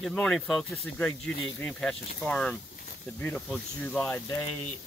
Good morning, folks. This is Greg Judy at Green Pastures Farm. It's a beautiful July day,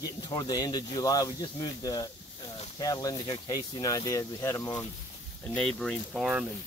getting toward the end of July. We just moved the uh, cattle into here, Casey and I did. We had them on a neighboring farm, and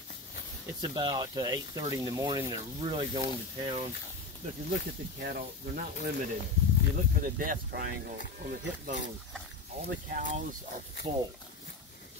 it's about uh, 8.30 in the morning. They're really going to town. But if you look at the cattle, they're not limited. If you look for the death triangle on the hip bone, all the cows are full.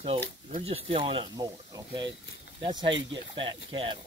So they're just filling up more, okay? That's how you get fat cattle.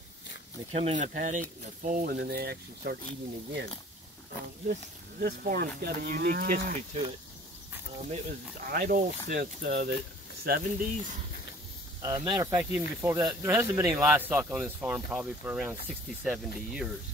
They come in the paddock, they're full, and then they actually start eating again. Um, this this farm's got a unique history to it. Um, it was idle since uh, the 70s. Uh, matter of fact, even before that, there hasn't been any livestock on this farm probably for around 60, 70 years.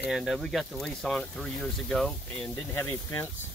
And uh, we got the lease on it three years ago and didn't have any fence,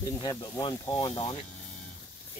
didn't have but one pond on it.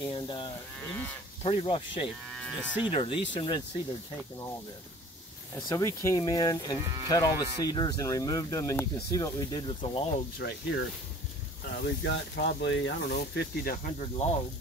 And uh, it was pretty rough shape. The cedar, the eastern red cedar, taken all this. And so we came in and cut all the cedars and removed them, and you can see what we did with the logs right here. Uh, we've got probably, I don't know, 50 to 100 logs.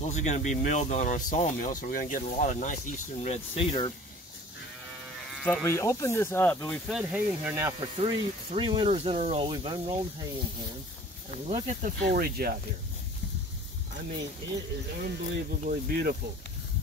Those are going to be milled on our sawmill, so we're going to get a lot of nice eastern red cedar. But we opened this up, and we fed hay in here now for three three winters in a row. We've unrolled hay in here. And look at the forage out here. I mean, it is unbelievably beautiful.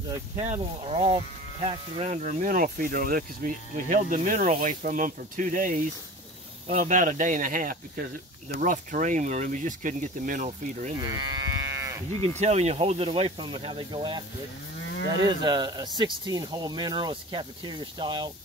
The cattle are all packed around our mineral feeder over there because we, we held the mineral away from them for two days, well, about a day and a half because the rough terrain we were in, we just couldn't get the mineral feeder in there. As you can tell when you hold it away from them how they go after it. That is a, a 16 hole mineral, it's cafeteria style,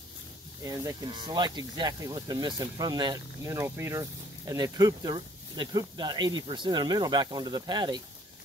and they can select exactly what they're missing from that mineral feeder, and they poop the they poop about 80% of their mineral back onto the paddock.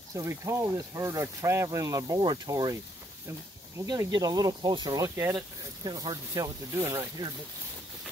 So we call this herd a traveling laboratory. And we're going to get a little closer look at it. It's kind of hard to tell what they're doing right here, but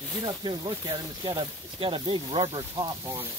you get up there and look at them, it's got a it's got a big rubber top on it.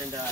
And uh,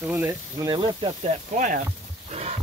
so when they when they lift up that flap,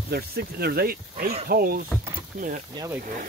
there's six there's eight eight holes. Come on, yeah, they go.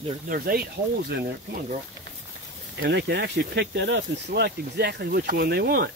There, there's eight holes in there. Come on, girl. And they can actually pick that up and select exactly which one they want.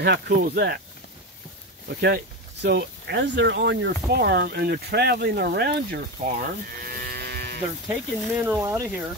How cool is that? Okay, so as they're on your farm and they're traveling around your farm, they're taking mineral out of here,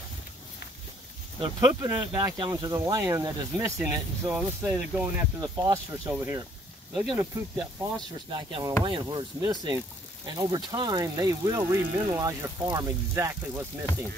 they're pooping it back onto the land that is missing it. So let's say they're going after the phosphorus over here. They're going to poop that phosphorus back out on the land where it's missing. And over time, they will remineralize your farm exactly what's missing.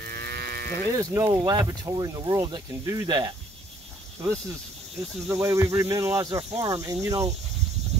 There is no laboratory in the world that can do that. So this is this is the way we remineralize our farm. And you know,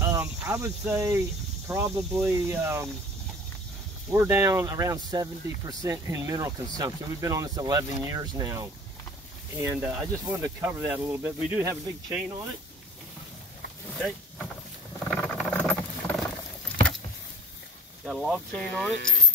um, I would say probably um, we're down around 70% in mineral consumption. We've been on this 11 years now. And uh, I just wanted to cover that a little bit. We do have a big chain on it. Okay. Got a log chain on it.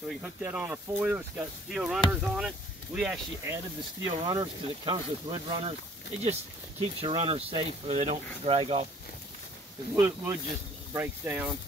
So we hook that on a foil. It's got steel runners on it. We actually added the steel runners because it comes with wood runners. It just keeps your runners safe so they don't drag off. The wood, wood just breaks down.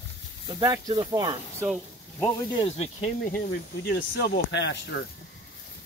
But back to the farm. So what we did is we came in here, we, we did a silvopasture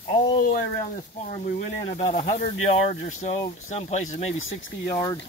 all the way around this farm. We went in about 100 yards or so, some places maybe 60 yards,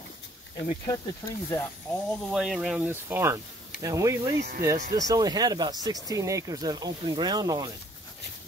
and we cut the trees out all the way around this farm. Now, when we leased this, this only had about 16 acres of open ground on it.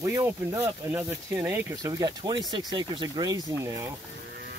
We opened up another 10 acres, so we got 26 acres of grazing now.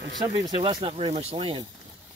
And some people say, well, that's not very much land.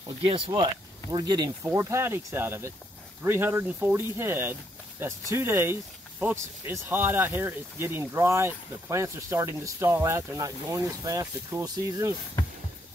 Well, guess what? We're getting four paddocks out of it, 340 head. That's two days. Folks, it's hot out here. It's getting dry. The plants are starting to stall out. They're not going as fast. The cool seasons.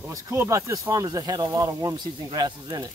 But what's cool about this farm is it had a lot of warm season grasses in it.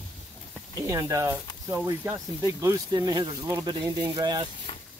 And uh, so we've got some big blue stem in here. There's a little bit of Indian grass.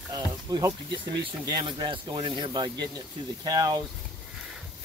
Uh, we hope to get some eastern gamagrass going in here by getting it to the cows.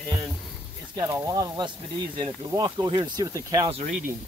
And it's got a lot of Lespedeza in it. If we walk over here and see what the cows are eating,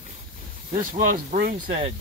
this was broom sedge.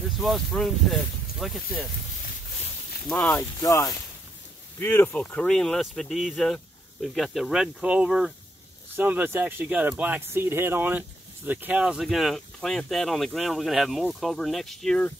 This was broom sedge. Look at this. My gosh. Beautiful Korean Lespedeza. We've got the red clover. Some of it's actually got a black seed head on it. The cows are going to plant that on the ground. We're going to have more clover next year.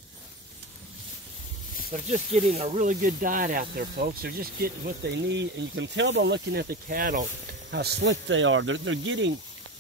They're just getting a really good diet out there, folks. They're just getting what they need. And you can tell by looking at the cattle how slick they are. They're, they're getting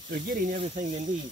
they're getting everything they need.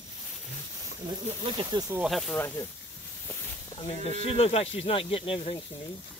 I mean, look at this little heifer right here. I mean, does she look like she's not getting everything she needs?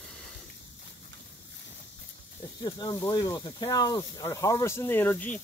It's just unbelievable. The cows are harvesting the energy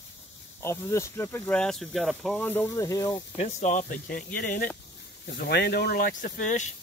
off of this strip of grass. We've got a pond over the hill, fenced off. They can't get in it because the landowner likes to fish.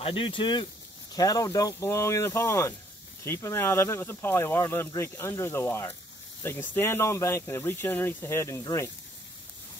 I do too. Cattle don't belong in the pond. Keep them out of it with a poly wire. Let them drink under the wire. They can stand on bank and they reach underneath the head and drink.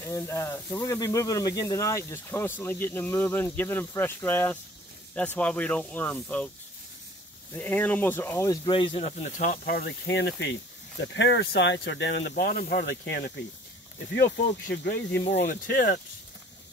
And uh, so we're going to be moving them again tonight, just constantly getting them moving, giving them fresh grass. That's why we don't worm, folks. The animals are always grazing up in the top part of the canopy. The parasites are down in the bottom part of the canopy. If you'll focus your grazing more on the tips,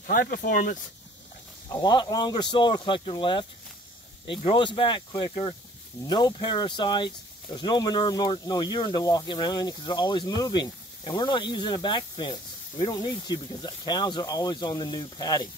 high performance, a lot longer solar collector left, it grows back quicker, no parasites, there's no manure, nor, no urine to walk around in because they're always moving. And we're not using a back fence. We don't need to because the cows are always on the new paddock.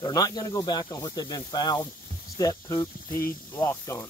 They're not going to go back on what they've been fouled, step, poop, feed, walked on.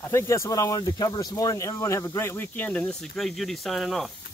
I think that's what I wanted to cover this morning. Everyone have a great weekend, and this is Greg Judy signing off.